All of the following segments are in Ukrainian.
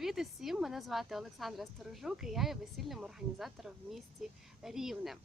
Привіт усім! Мене звати Олександра Сторожук і я є весільним організатором в місті Рівне.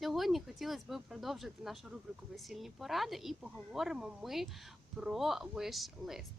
Сьогодні хотілося б продовжити нашу рубрику Весільні поради і поговоримо ми про виш-лист.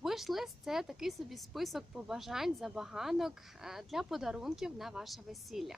Виш-лист – це такий собі список побажань, забаганок е, для подарунків на ваше весілля.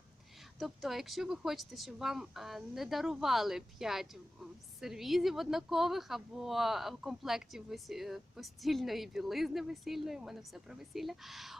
Тобто, якщо ви хочете, щоб вам е, не дарували 5 сервізів однакових або комплектів постільної білизни весільної, у мене все про весілля.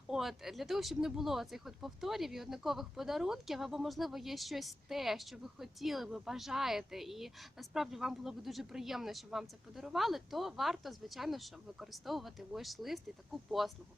От для того, щоб не було цих от повторів і однакових подарунків, або можливо є щось те, що ви хотіли би, бажаєте, і насправді вам було б дуже приємно, щоб вам це подарували, то варто, звичайно, щоб використовувати wish-list і таку послугу.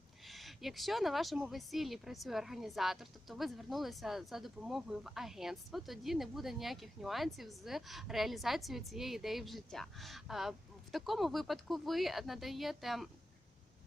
Якщо на вашому весіллі працює організатор, тобто ви звернулися за допомогою в агентство, тоді не буде ніяких нюансів з реалізацією цієї ідеї в життя. Е, В такому випадку ви надаєте.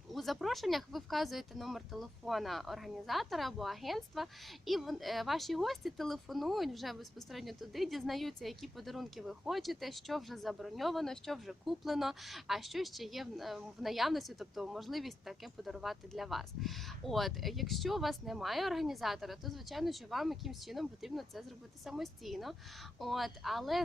У запрошеннях ви вказуєте номер телефона організатора або агентства, і е, ваші гості телефонують вже безпосередньо туди, дізнаються, які подарунки ви хочете, що вже заброньовано, що вже куплено, а що ще є в е, наявності, тобто можливість таке подарувати для вас. От, якщо у вас немає організатора, то звичайно, що вам якимсь чином потрібно це зробити самостійно. От, але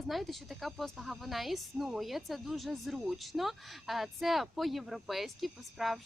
знаєте, що така послуга вона існує, це дуже зручно. Е, Це по-європейськи,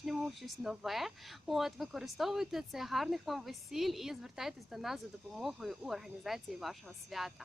по-справжньому, щось нове. От використовуйте це гарних вам весіль і звертайтесь до нас за допомогою у організації вашого свята.